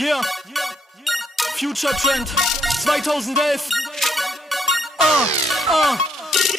Yeah. Future Trend 2011. Ah, ah.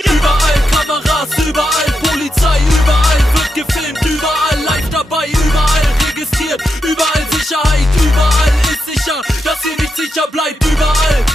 Überall Kameras, überall Polizei, überall wird gefilmt, überall live dabei, überall registriert, überall Sicherheit, überall ist sicher, dass ihr nicht sicher bleibt, überall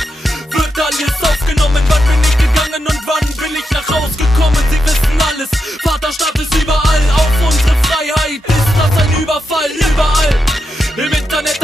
wird alles aufgenommen, wann bin ich gegangen und wann bin ich nach Haus gekommen, sie wissen alles, Vaterstadt ist überall, auf unsere Freiheit ist das ein Überfall, überall, im Internet,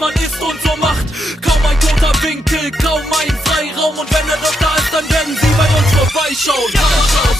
man ist und so macht, kaum ein toter Winkel, kaum ein Freiraum und wenn er doch da ist, dann werden sie bei uns vorbeischauen. Kameras,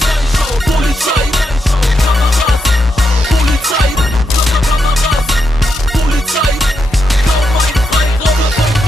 Polizei, Kameras, Polizei, Kameras, Polizei, kaum ein Freiraum,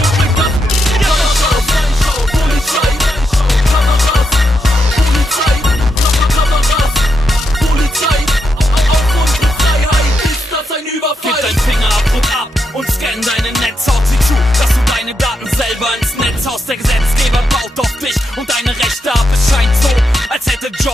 und begafft, Kameras, Polizei, Kameras, Polizei, Kameras, Polizei, auf unsere Freiheit ist das ein Gib Überfall. deinen Fingerabdruck ab und scan deine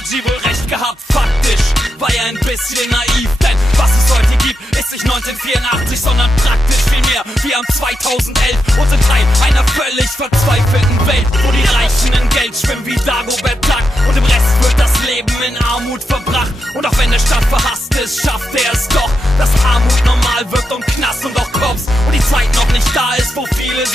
Georgie wohl recht gehabt. Faktisch war er ein bisschen naiv, denn was es heute gibt, ist nicht 1984, sondern praktisch viel mehr wie am 2011 und sind Teil einer völlig verzweifelten Welt, wo die Reichen in Geld schwimmen wie Dagobert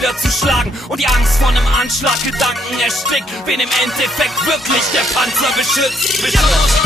niederzuschlagen und die Angst vor einem Anschlag Gedanken erstickt, wen im Endeffekt wirklich der Panzer beschützt. beschützt.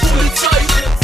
Polizei,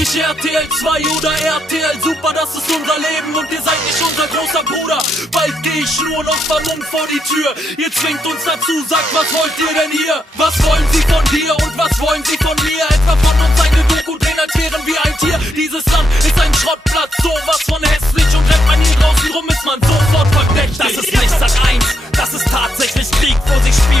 nicht RTL 2 oder RTL Super, das ist unser Leben und ihr seid nicht unser großer Bruder. Bald geh ich nur noch vermummt vor die Tür. Ihr zwingt uns dazu, sagt, was wollt ihr denn hier? Was wollen sie von dir und was wollen sie von mir? Etwa von uns eine Doku drehen, als wären wir ein Tier. Dieses Land ist ein Schrottplatz, sowas von hässlich und rennt man hier draußen rum, ist man sofort verdächtig. Das ist nicht Sat 1, das ist tatsächlich Krieg, wo sich spielt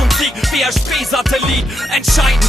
und Sieg, BSP-Satellit, entscheidend.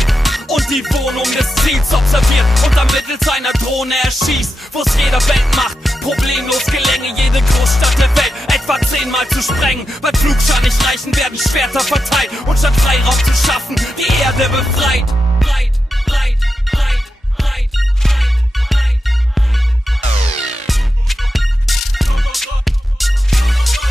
Die Wohnung des Ziels observiert und dann mittels einer Drohne erschießt, wo es jeder Welt macht, problemlos gelänge jede Großstadt der Welt etwa zehnmal zu sprengen. Weil Flugschein nicht reichen, werden Schwerter verteilt und statt Freiraum zu schaffen, die Erde befreit.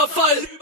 Überfall!